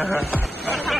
Uh-huh.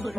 それ。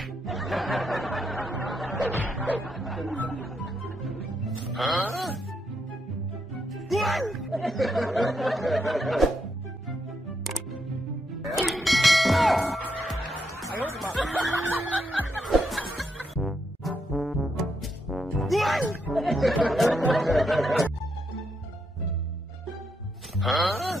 啊！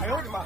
哎呦我的妈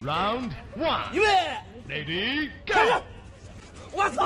！Round one，预备，Ready，开始！我操！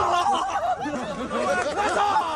我操！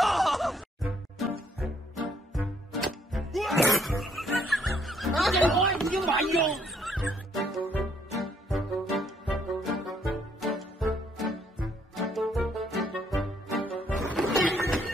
啊！拿给我一斤玩意儿！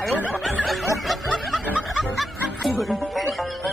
哎呦我的妈！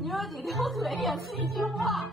你有几条腿也是一句话。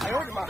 哎呦我的妈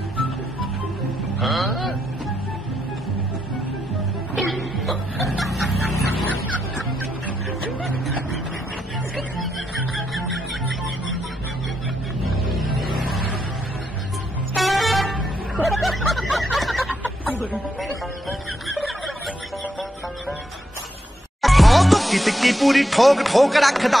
ਪੂਰੀ ਠੋਕ ਠੋਕ ਰੱਖਦਾ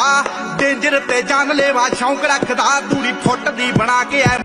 ਡੇਂਜਰ ਤੇ ਜਾਨ ਲੈਵਾ ਸ਼ੌਂਕ ਰੱਖਦਾ ਦੂਰੀ ਫੁੱਟ ਦੀ ਬਣਾ ਕੇ ਐ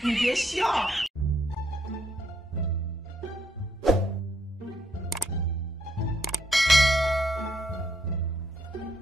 你别笑。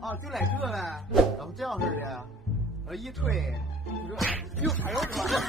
啊，就来这呗，怎么这样式的？我一推，就这，哟，哎呦我的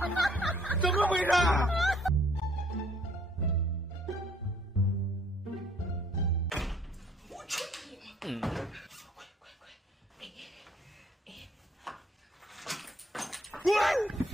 妈！怎么回事？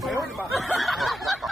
哎呦我的妈！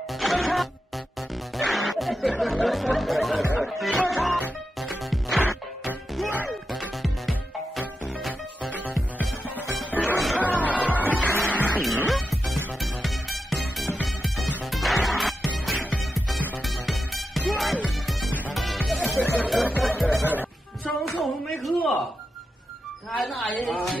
他还拿人家写。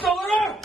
找个人。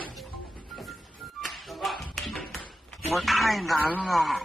我太难了。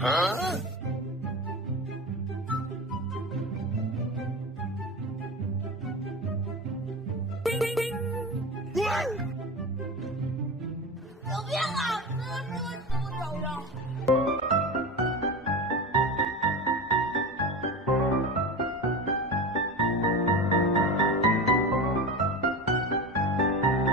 有病啊！这这这不找着。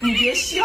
你别笑。